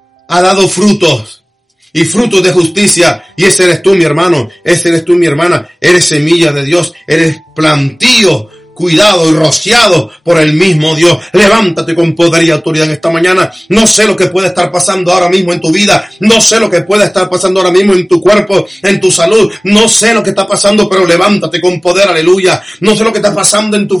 ha dado frutos y frutos de justicia. Y ese eres tú, mi hermano. Ese eres tú, mi hermana. Eres semilla de Dios. Eres plantío cuidado y rociado por el mismo Dios. Levántate con poder y autoridad en esta mañana. No sé lo que puede estar pasando ahora mismo en tu vida. No sé lo que puede estar pasando ahora mismo en tu cuerpo, en tu salud. No sé lo que está pasando, pero levántate con poder, aleluya. No sé lo que está pasando en tu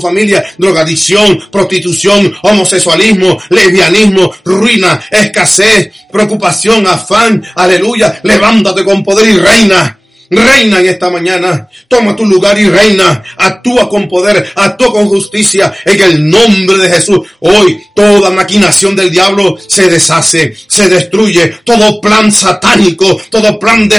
familia. Drogadicción, prostitución, homosexualismo, lesbianismo, ruina, escasez, preocupación, afán, aleluya. Levántate con poder y reina. Reina en esta mañana. Toma tu lugar y reina. Actúa con poder, actúa con justicia en el nombre de Jesús. Hoy toda maquinación del diablo se deshace, se destruye. Todo plan satánico, todo plan de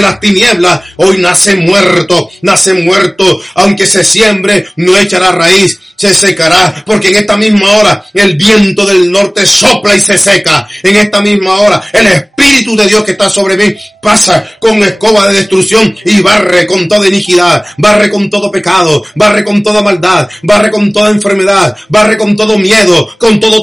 las tinieblas, hoy nace muerto, nace muerto. Aunque se siembre, no echará raíz se secará, porque en esta misma hora el viento del norte sopla y se seca. En esta misma hora el Espíritu de Dios que está sobre mí pasa con escoba de destrucción y barre con toda iniquidad, barre con todo pecado, barre con toda maldad, barre con toda enfermedad, barre con todo miedo, con todo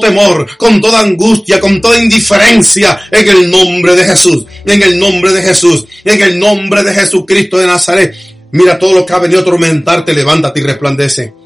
temor, con toda angustia, con toda indiferencia, en el nombre de Jesús, en el nombre de Jesús, en el nombre de Jesucristo de Nazaret. Mira todo lo que ha venido a atormentarte, levántate y resplandece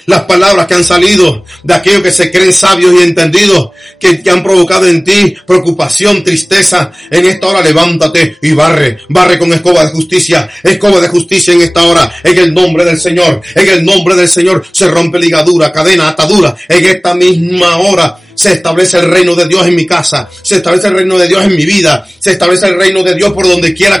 las palabras que han salido de aquellos que se creen sabios y entendidos, que, han provocado en ti preocupación, tristeza. En esta hora levántate y barre, barre con escoba de justicia, escoba de justicia en esta hora, en el nombre del Señor, en el nombre del Señor se rompe ligadura, cadena, atadura, en esta misma hora se establece el reino de Dios en mi casa, se establece el reino de Dios en mi vida, se establece el reino de Dios por donde quiera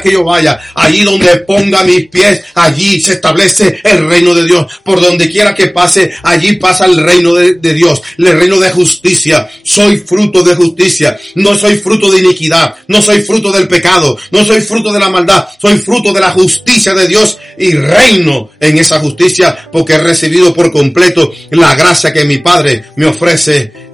que yo vaya, allí donde ponga mis pies, allí se establece el reino de Dios, por donde quiera que pase, allí pasa el reino de, Dios, el reino de justicia, soy fruto de justicia, no soy fruto de iniquidad, no soy fruto del pecado, no soy fruto de la maldad, soy fruto de la justicia de Dios y reino en esa justicia porque he recibido por completo la gracia que mi Padre me ofrece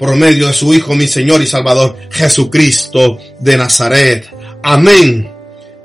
por medio de su Hijo, mi Señor y Salvador, Jesucristo de Nazaret. Amén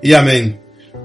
y amén.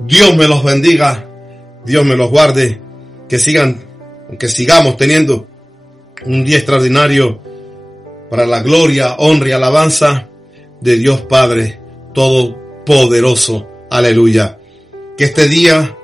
Dios me los bendiga, Dios me los guarde, que sigan, que sigamos teniendo un día extraordinario para la gloria, honra y alabanza de Dios Padre Todopoderoso. Aleluya. Que este día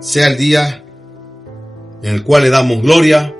sea el día en el cual le damos gloria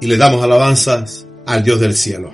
y le damos alabanzas al Dios del cielo.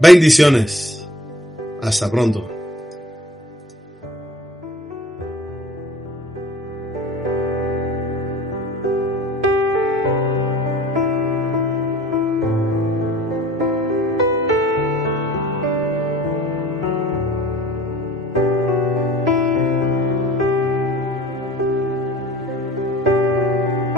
Bendiciones. Hasta pronto.